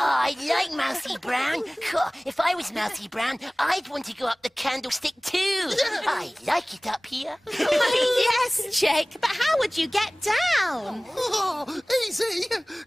I like Mousy Brown. If I was Mousy Brown, I'd want to go up the candlestick too. I like it up here. yes, Jake, but how would you get down? Oh, easy.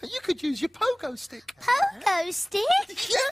You could use your pogo stick. Pogo stick?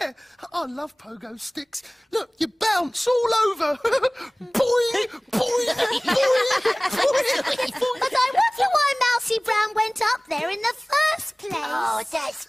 Yeah, I love pogo sticks. Look, you bounce all over. boing, boing, boing, boing. But I wonder why Mousy Brown went up there in the first place. Oh, that's Pip's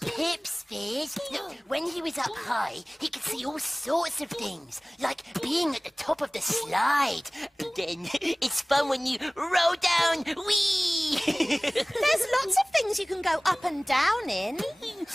Fizz. Look, up high, he could see all sorts of things, like being at the top of the slide. And then it's fun when you roll down. Whee! There's lots of things you can go up and down in.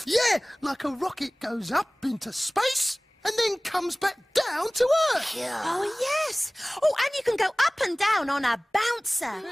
Yeah, like a rocket goes up into space and then comes back down to Earth. Oh, yes. Oh, and you can go up and down on a bouncer.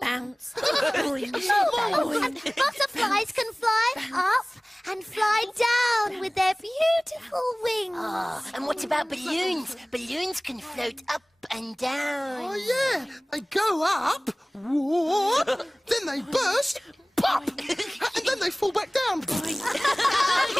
Bounce. boing, boing. And butterflies can fly up and fly down with their beautiful wings. Oh, and what about balloons? Balloons can float up and down. Oh, yeah, they go up, whoa, then they burst, pop, and then they fall back down.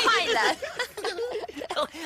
Milo.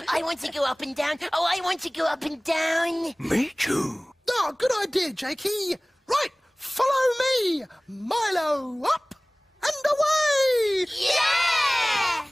I want to go up and down. Oh, I want to go up and down. Me too. Oh, good idea, Jakey. Right, follow me. Milo, up and away. Yeah!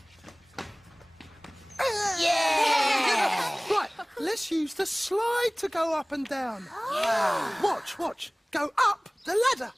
Yeah! Right, let's use the slide to go up and down. Yeah. Watch, watch. Go up the ladder.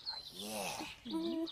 Mm.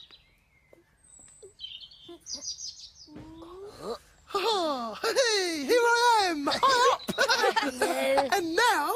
Oh, hey, here I am. High up. and now,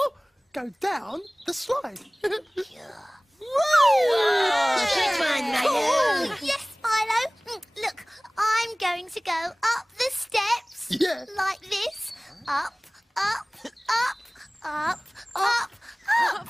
go down the slide. Woo! Good one, Milo. Yes, Milo. Look, I'm going to go up the steps. Yeah. Like this. Up, up, up, up, up, up.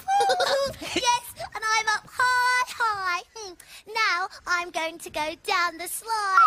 yes, and I'm up high, high. Hmm. Now I'm going to go down the slide.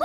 Whee!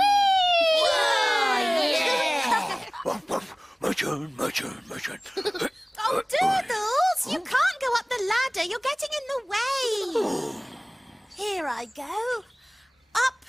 yeah! Woof, woof. My turn, my turn, my turn. Uh, uh, oh, uh, oh. Doodles, you can't go up the ladder. You're getting in the way. Here I go. Up,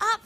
up.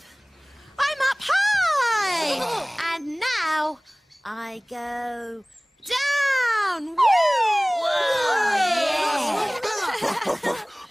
I'm up high. And now I go down. Woo!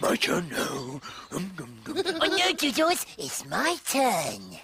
My turn now. Oh no, Doodles, it's my turn.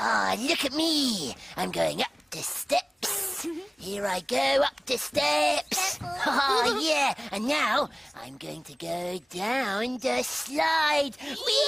Ah, look at me. I'm going up the steps. Here I go up the steps. Oh, yeah. And now I'm going to go down the slide. Whee!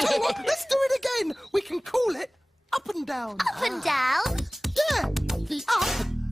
Tell you what, let's do it again. We can call it up and down. Up and down. Yeah, the up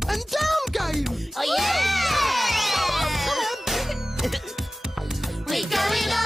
and down game. Oh, yeah! Come on. We're going up.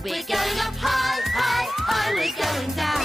We're going up high, high, high. We're going down.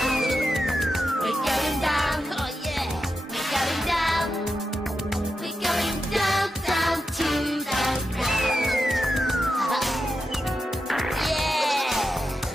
We're going down. Oh, yeah! We're going down. We're going down, down to the ground. Yeah!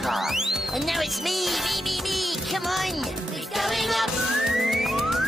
Oh, and now it's me, me, me, me. Come on. We're going up.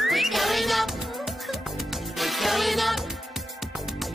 We're going up. We're going up.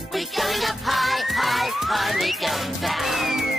We're going up high, high, high. We're going down.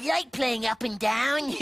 I like playing up and down.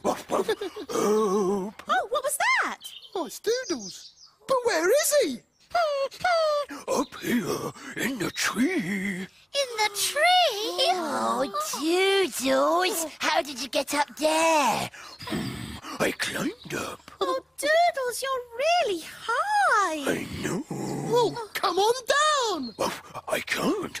oh, what was that? Oh, it's Doodles. But where is he? Up here, in the tree. In the tree? Oh, Doodles, how did you get up there? Hmm, I climbed up. Oh, Doodles, you're really high. I know. Well, come on down. Well, I can't.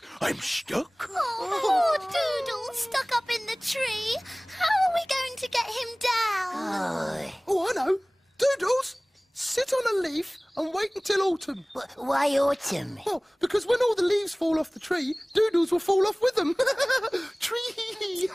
I'm stuck. Oh, poor Doodle, stuck up in the tree. How are we going to get him down? Oh, Oh, I know. Doodles, sit on a leaf and wait until autumn. But why autumn? Well, because when all the leaves fall off the tree, Doodles will fall off with them. tree.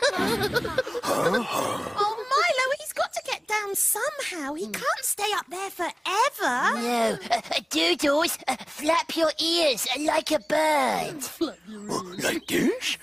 Oh, Milo, he's got to get down somehow. He can't stay up there forever. No, uh, Doodles, uh, flap your ears like a bird. Flap your ears. Like this?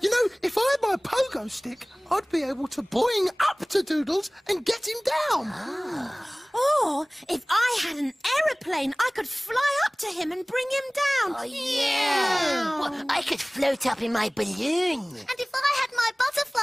You know, if I had my pogo stick, I'd be able to boing up to Doodles and get him down. Or if I had an aeroplane, I could fly up to him and bring him down. Oh, yeah. Well, I could float up in my balloon. And if I had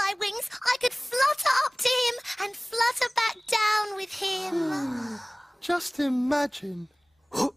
my wings, I could flutter up to him and flutter back down with him. Just imagine.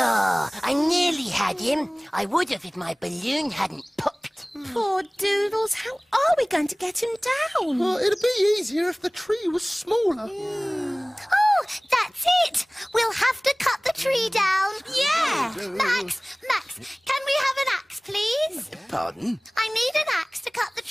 Oh, I nearly had him. I would have if my balloon hadn't popped. Hmm. Poor Doodles, how are we going to get him down? Well, it'd be easier if the tree was smaller. Oh, that's it. We'll have to cut the tree hmm. down. Yeah. Hmm. Max, Max, can we have an axe, please? Pardon? I need an axe to cut the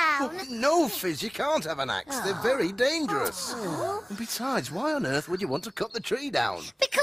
down. No, Fizz, you can't have an axe. They're ah. very dangerous. Oh. And besides, why on earth would you want to cut the tree down? Because,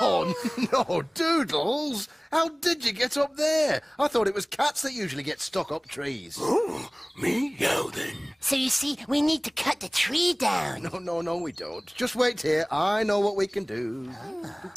oh, no, Doodles! How did you get up there? I thought it was cats that usually get stuck up trees. Oh, me now then. So you see, we need to cut the tree down. No, no, no, we don't. Just wait here. I know what we can do. Ah.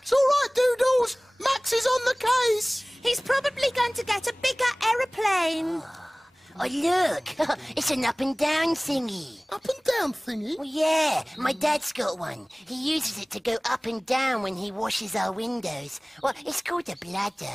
It's all right, Doodles. Max is on the case. He's probably going to get a bigger aeroplane. Oh, look, it's an up and down thingy. Up and down thingy. Well, yeah, my dad's got one. He uses it to go up and down when he washes our windows. Well, it's called a bladder.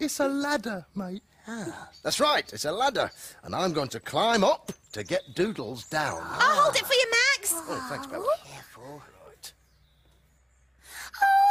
It's a ladder, mate. Ah. That's right, it's a ladder. And I'm going to climb up to get Doodles down. I'll hold it for you, Max. Oh, thanks, Bella.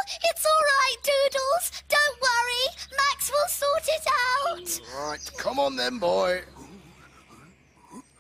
Careful. Right. Oh, it's all right, Doodles. Don't worry. Max will sort it out. Right, come on then, boy.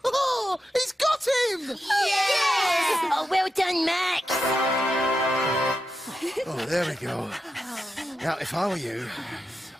Oh, he's got him. Yes! Oh, well done, Max. Oh, there we go. Now, if I were you,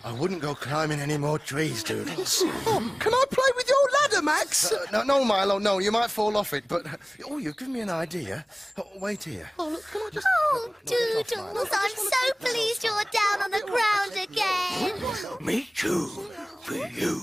I wouldn't go climbing any more trees, Doodles. Oh, can I play with your ladder, Max? Uh, no, no, Milo, no, you might fall off it, but... Oh, you've given me an idea. Oh, wait here. Oh, look, can I just... Oh, Doodles, I'm so pleased you're down on the ground again. Me too. For you.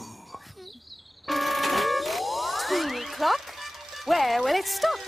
Tweenie clock, where will it stop?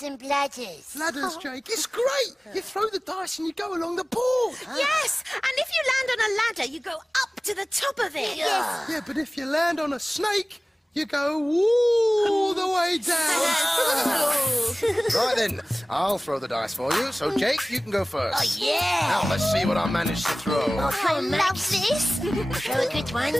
Snakes and bladders? Ladders, oh. Jake. It's great. You throw the dice and you go along the board. Yes, and if you land on a ladder, you go up to the top of it. Yeah. Yeah, but if you land on a snake, you go all the way down. Right then, I'll throw the dice for you. So, Jake, you can go first. Oh, yeah! Now, let's see what I managed to throw. Oh, I love this. Throw a good one.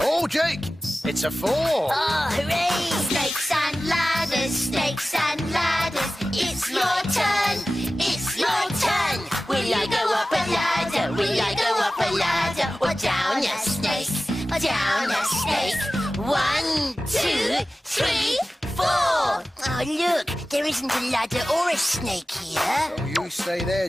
Oh, Jake, it's a four. Oh, hooray! Snakes and ladders, snakes and ladders. It's your turn. It's your turn. Will I go up a ladder? Will I go up a ladder? Or down a snake? Or down a snake? One, two, three, four! Oh, look, there isn't a ladder or a snake here. Oh, you stay there,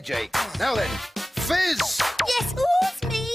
Jake. Now then, Fizz, Yes, it's me.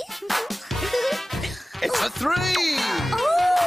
it's a three. Oh,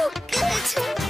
good.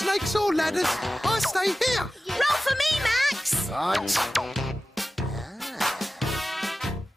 snakes or ladders. I stay here. Roll for me, Max. Right. Ah.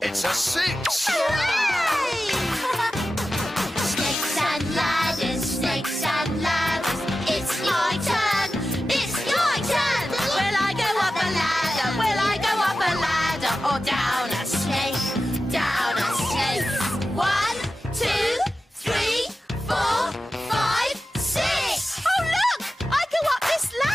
It's a six.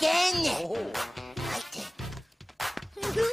again. Oh. Right.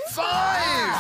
Five!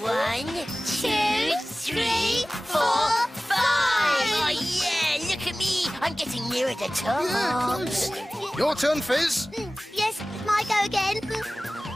One, two, three, four, five! Oh, yeah, look at me. I'm getting nearer the top. Yeah, close. Your turn, Fizz. Mm, yes, my go again.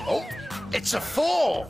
Oh, it's a four.